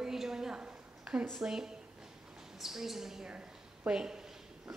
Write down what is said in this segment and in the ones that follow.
What are you doing up? Couldn't sleep. It's freezing in here. Wait.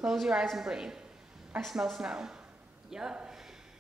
Close your eyes and breathe. I smell snow. Yup.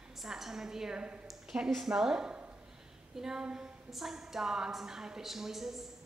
It's that time of year. Can't you smell it? You know, it's like dogs and high pitched noises.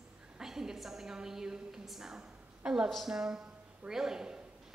I think it's something only you can smell. I love snow. Really?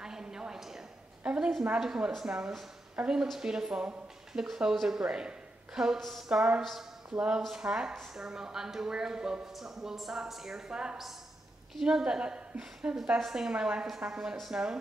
I had no idea. Everything's magical when it snows. Everything looks beautiful. The clothes are great. Coats, scarves, gloves, hats. Thermal underwear, wool, wool socks, ear flaps. Did you know that, that, that the best thing in my life has happened when it snowed?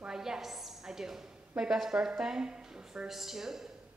Why, yes, I do. My best birthday, Your first two?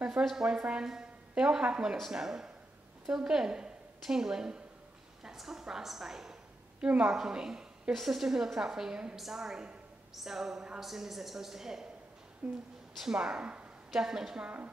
my first boyfriend, they all happened when it snowed. Feel good, tingling. That's called frostbite. You're mocking me. Your sister who looks out for you. I'm sorry. So, how soon is it supposed to hit? Mm, Tomorrow. Definitely tomorrow.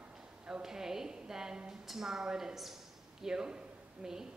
Okay, then tomorrow it is. You, me,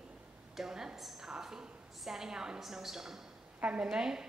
donuts, coffee, standing out in a snowstorm At midnight,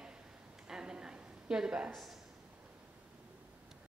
at midnight. you're the best.